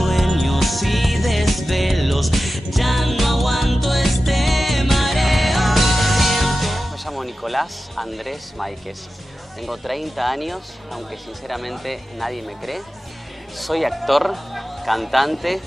sueños y desvelos. Ya no aguanto este mareo. Me llamo Nicolás Andrés Máiquez. Tengo 30 años, aunque sinceramente nadie me cree. Soy actor, cantante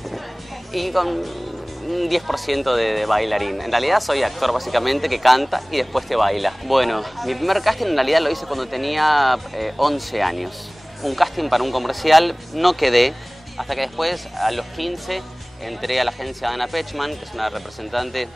y con un 10% de, de bailarín. En realidad soy actor básicamente que canta y después te baila. Bueno, mi primer casting en realidad lo hice cuando tenía eh, 11 años. Un casting para un comercial, no quedé, hasta que después a los 15 entré a la agencia de Ana Pechman, que es una representante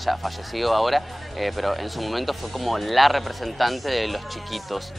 ya falleció ahora, eh, pero en su momento fue como la representante de los chiquitos.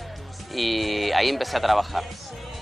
Y ahí empecé a trabajar.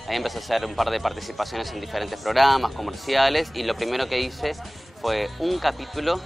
Ahí empecé a hacer un par de participaciones en diferentes programas, comerciales, y lo primero que hice fue un capítulo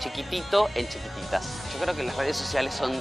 chiquitito en chiquititas. Yo creo que las redes sociales son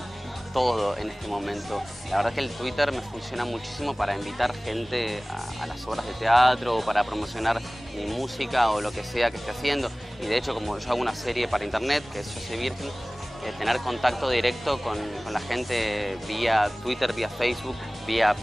todo en este momento. La verdad que el Twitter me funciona muchísimo para invitar gente a, las obras de teatro para promocionar mi música o lo que sea que esté haciendo. Y de hecho, como yo hago una serie para internet, que es Yo soy Virgen, eh, tener contacto directo con, la gente vía Twitter, vía Facebook, vía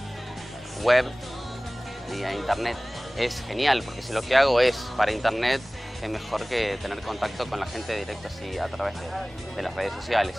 web, vía internet, es genial, porque si lo que hago es para internet, es mejor que tener contacto con la gente directo así a través de las redes sociales.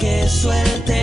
Quiero alas